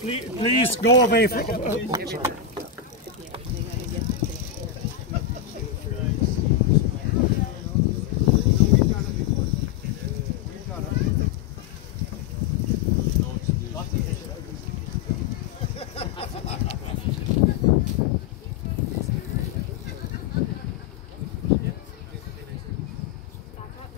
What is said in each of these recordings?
Please, please go away from. Uh,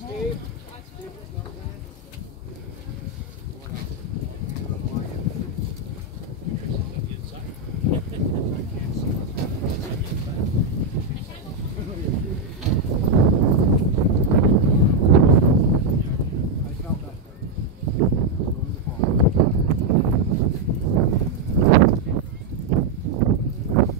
sorry. You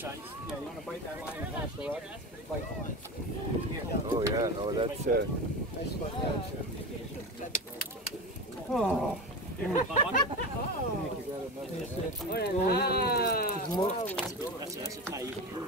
Yeah, you wanna bite that line and pass the rug? Bite the line. Oh, yeah, no, that's, uh,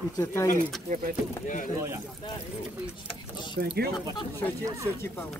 It's a tiny. Thank you.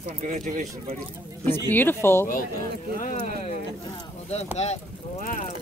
Congratulations, buddy. He's beautiful. Well done. Well done, Pat. Wow.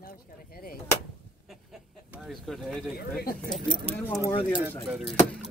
Now he's got a headache. Now he's got a headache, right? and one more on the other side. Better than,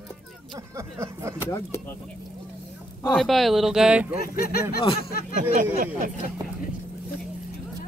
Doug? Bye bye, ah. little guy.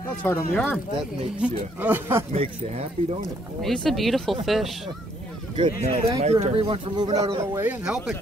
That's hard on the arm. That makes you, makes you happy, don't it? He's a beautiful fish. Good, now Thank you, turn. everyone, for moving out of the way and helping.